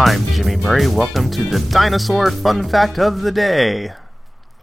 Murray. Welcome to the dinosaur fun fact of the day.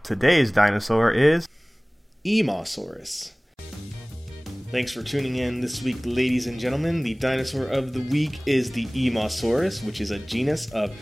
Today's dinosaur is Emausaurus. Thanks for tuning in this week, ladies and gentlemen. The dinosaur of the week is the Emausaurus, which is a genus of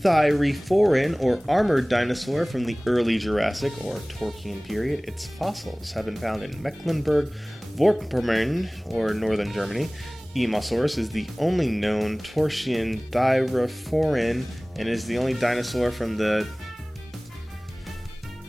Thyreophorans or armored dinosaur from the early Jurassic or Toarcian period. Its fossils have been found in Mecklenburg-Vorpommern or northern Germany. Emausaurus is the only known Toarcian thyreophoran and is the only dinosaur from the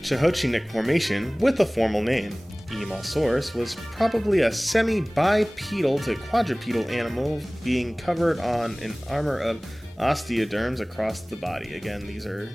Ciechocinek Formation with a formal name. Emausaurus was probably a semi bipedal to quadrupedal animal being covered on an armor of osteoderms across the body. Again, these are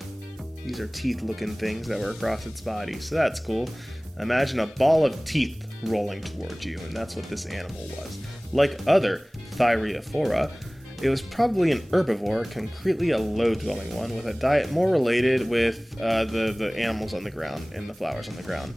these are teeth-looking things that were across its body, so that's cool. Imagine a ball of teeth rolling towards you, and that's what this animal was. Like other Thyreophora, it was probably an herbivore, concretely a low-dwelling one, with a diet more related with uh, the the animals on the ground and the flowers on the ground,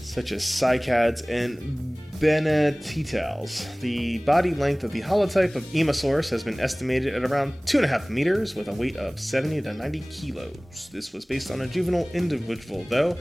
such as cycads and Bennettitales. The body length of the holotype of Emausaurus has been estimated at around 2.5 meters with a weight of 70 to 90 kilos. This was based on a juvenile individual, though.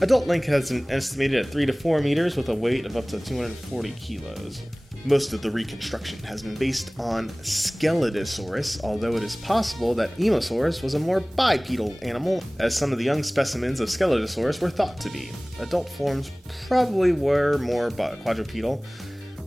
Adult length has been estimated at 3 to 4 meters with a weight of up to 240 kilos. Most of the reconstruction has been based on Scelidosaurus, although it is possible that Emausaurus was a more bipedal animal, as some of the young specimens of Scelidosaurus were thought to be. Adult forms probably were more quadrupedal.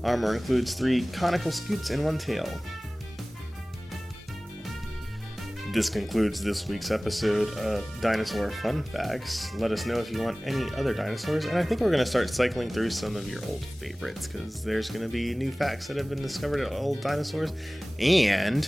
Armor includes three conical scutes and one tail. This concludes this week's episode of Dinosaur Fun Facts. Let us know if you want any other dinosaurs, and I think we're going to start cycling through some of your old favorites because there's going to be new facts that have been discovered of old dinosaurs and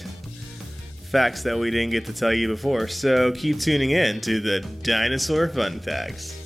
facts that we didn't get to tell you before. So keep tuning in to the Dinosaur Fun Facts.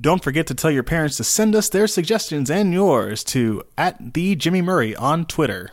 Don't forget to tell your parents to send us their suggestions and yours to at the Jimmy Murray on Twitter.